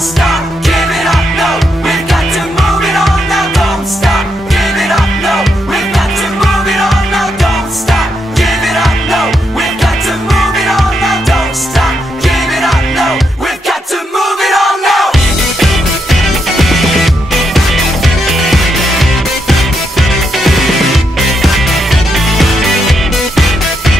stop.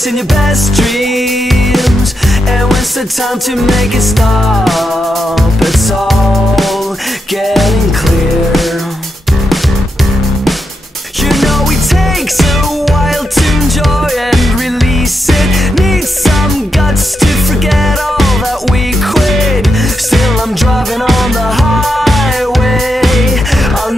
chasing your best dreams And when's the time to make it stop? It's